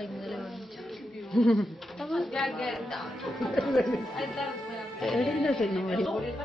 maling nga lang. Tapos gagawin daw. Ay, tara sa mga. Ay, tara sa mga. Ay, tara sa mga. Ay, tara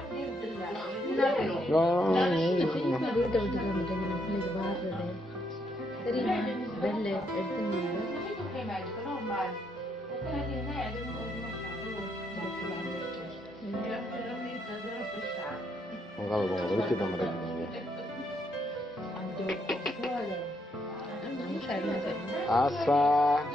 Asa. Ah,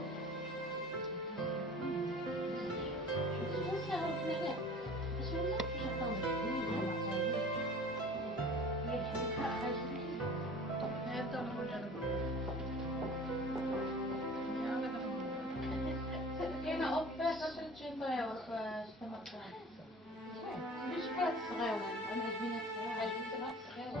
مش كانت صغيرة أنا عجبني صغيرة عجبني ما صغيرة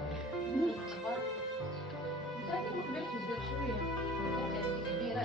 كبار زي ما كبرت زاد شوية كبيرة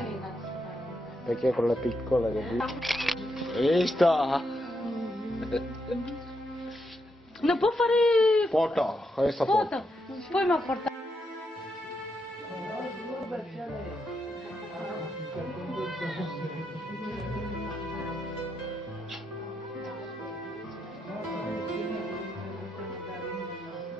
perché quella piccola che Visto? Não può fare Foto, questa foto. foto. Poi mi ha portato.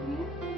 hmm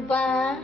lupa.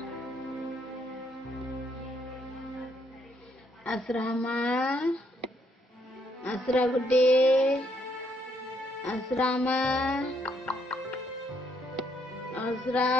Asrama. Asra gede. Asrama. Asra.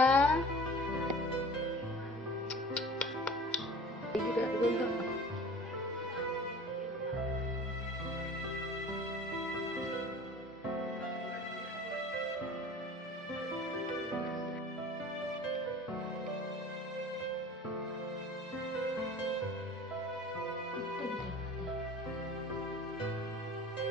Tidak